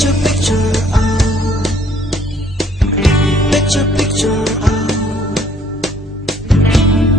Picture, picture, oh. Picture, picture, oh.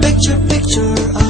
Picture, picture, oh.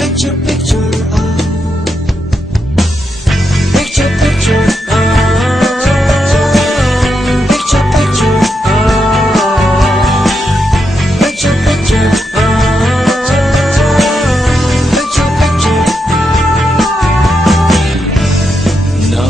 Picture, picture, oh.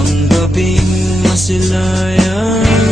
Nang gabing masilayan ka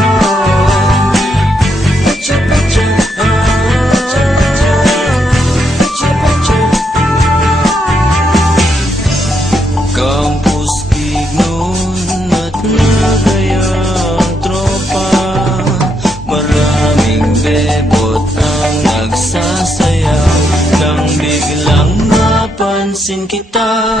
kita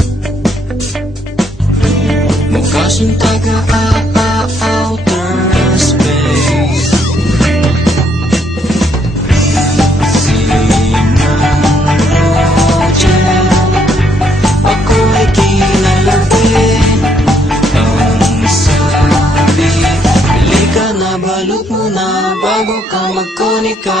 balot mo na Bago ka magkonika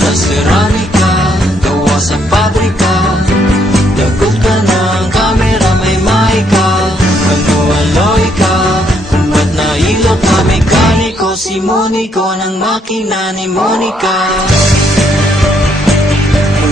Na seramika Gawa sa pabrika Lagot ka ng kamera May maika Ano aloy ka Kung ba't nailot na mekaniko Si Monico ng makina ni Monica.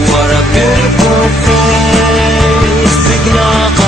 What a beautiful face Bigla kang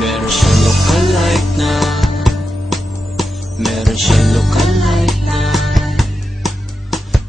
Meron siyang lookalike na. Meron siyang lookalike na.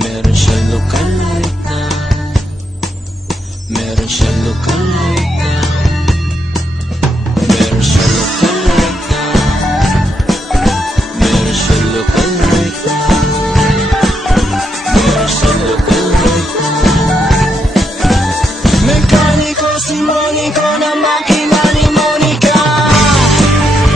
Meron siyang lookalike na. Meron siyang lookalike